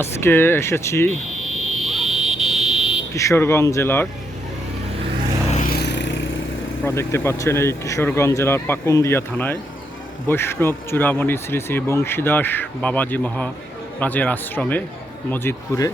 আজকে এসেছি কিশোরগঞ্জ জেলার। আপনারা দেখতে পাচ্ছেন এই কিশোরগঞ্জ জেলার পাকুন্দিয়া থানায়। বৈষ্ণব চূড়ামণি শ্রী শ্রী বংশীদাস বাবাজি মহারাজের আশ্রমে মজিদপুরে।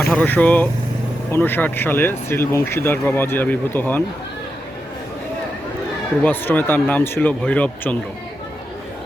আঠারোশো উনষাট সালে শ্রীল বংশীদাস বাবাজি আবির্ভূত হন। পূর্বাশ্রমে তার নাম ছিল ভৈরবচন্দ্র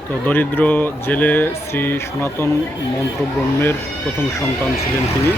তো দরিদ্র জেলে শ্রী সনাতন মন্ত্র ব্রহ্মের প্রথম সন্তান ছিলেন তিনি।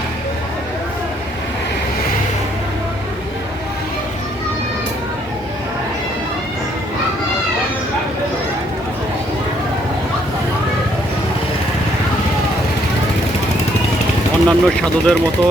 অন্যান্য সাধুদের মতো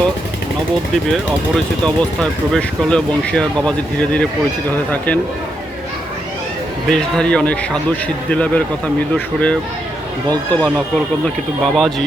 নবদ্বীপে অপরিচিত অবস্থায় প্রবেশ করলেও বংশীয়ার বাবাজি ধীরে ধীরে পরিচিত হয়ে থাকেন। বেশধারী অনেক সাধু সিদ্ধিলাভের কথা মৃদু সুরে বলতো বা নকল করতো, কিন্তু বাবাজি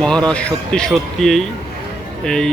মহারাজ সত্যি সত্যিই এই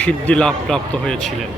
সিদ্ধি লাভ প্রাপ্ত হয়েছিলেন।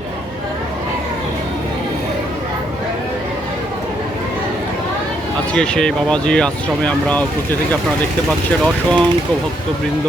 আজকে সেই বাবাজি আশ্রমে আমরা উপস্থিত থেকে আপনারা দেখতে পাচ্ছেন অসংখ্য ভক্তবৃন্দ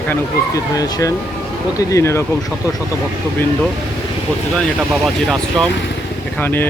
এখানে উপস্থিত হয়েছেন। প্রতিদিন এরকম শত শত ভক্তবৃন্দ উপস্থিত হয়। এটা বাবাজির আশ্রম। এখানে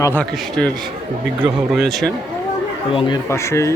রাধাকৃষ্ণের বিগ্রহ রয়েছে এবং এর পাশেই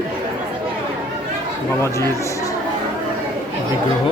বাবাজির বিগ্রহ।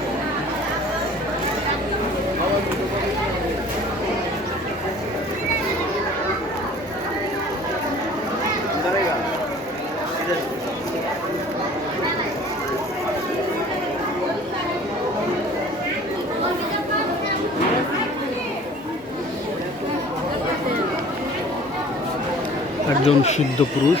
একজন সিদ্ধ পুরুষ।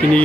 তিনি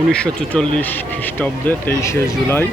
উনিশশো চুচল্লিশ খ্রিস্টাব্দে তেইশে জুলাই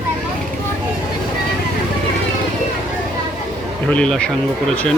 ইহলীলা সাঙ্গ করেছেন।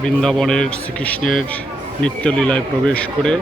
বৃন্দাবনের শ্রীকৃষ্ণের নিত্যলীলায় প্রবেশ করে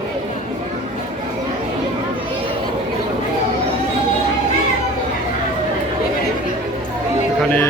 এখানে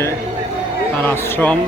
তার আশ্রম,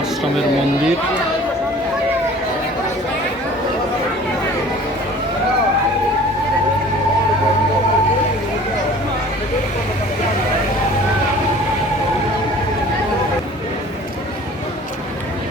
আশ্রমের মন্দির।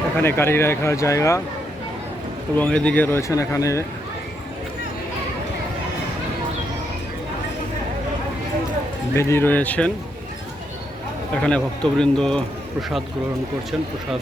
এখানে গাড়ি রাখার জায়গা এবং এদিকে রয়েছেন এখানে বেদি রয়েছেন। এখানে ভক্তবৃন্দ প্রসাদ গ্রহণ করছেন প্রসাদ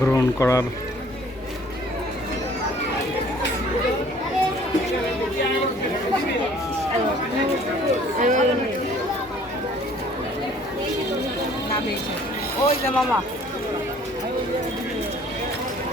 গ্রহণ করার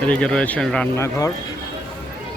এদিকে রয়েছেন রান্নাঘর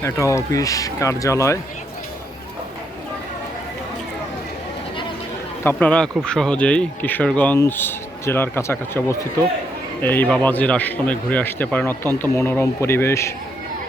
এটা অফিস কার্যালয়। তো আপনারা খুব সহজেই কিশোরগঞ্জ জেলার কাছাকাছি অবস্থিত। এই বাবাজির আশ্রমে ঘুরে আসতে পারেন। অত্যন্ত মনোরম পরিবেশ।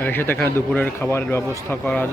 এর সাথে এখানে দুপুরের খাবারের ব্যবস্থা করার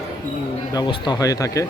ব্যবস্থা হয়ে থাকে।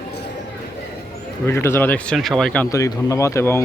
ভিডিওটা যারা দেখছেন, সবাইকে আন্তরিক ধন্যবাদ এবং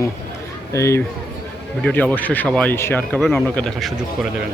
এই ভিডিওটি অবশ্যই সবাই শেয়ার করবেন, অন্যকে দেখার সুযোগ করে দেবেন।